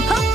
Perfect for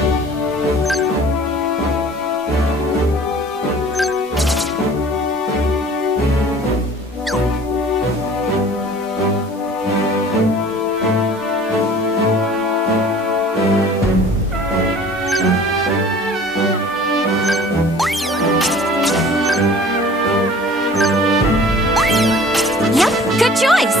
choice!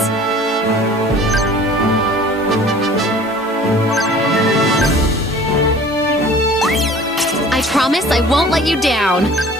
I promise I won't let you down.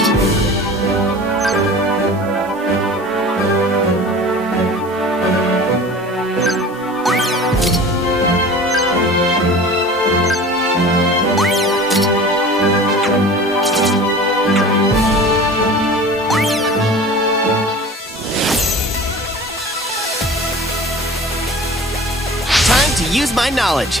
To use my knowledge.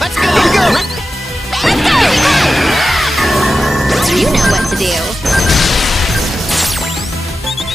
Let's go! Here we go! You know what to do.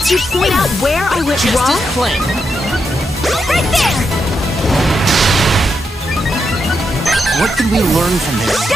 To point out where I went Just wrong? as planned. Right there! What can we learn from this? Go!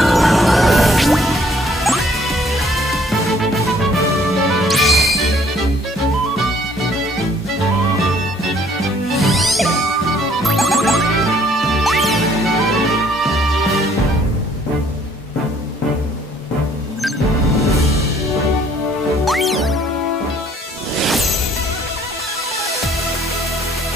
Oh.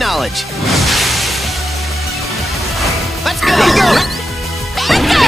To use my knowledge. Let's go! Here we go!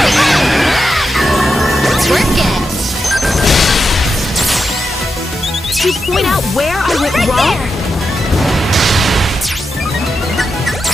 Work it! To point out where I went Right wrong?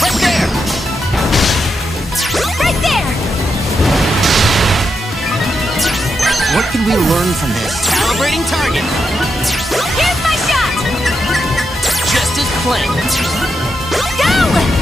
Right there! Right there! What can we learn from this? Calibrating target. Here's my shot! Just as planned. Go!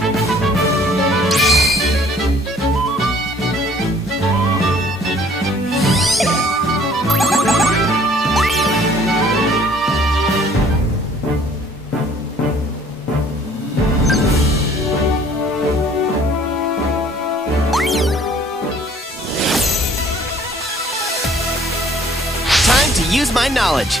Use my knowledge.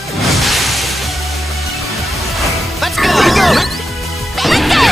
Let's go! Here we go!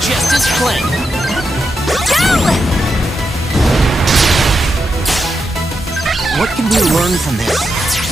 Just as planned. What can we learn from this?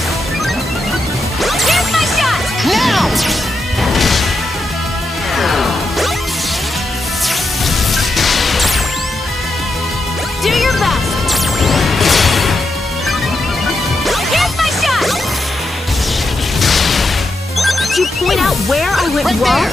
I went Right wrong? there!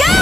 Go!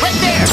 there! Right there!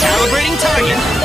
Calibrating target!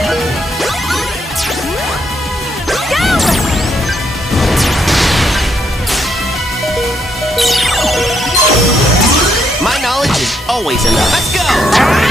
Knowledge is always enough. Let's go!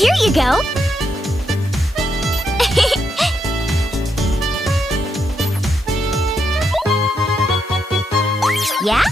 Here you go. yeah?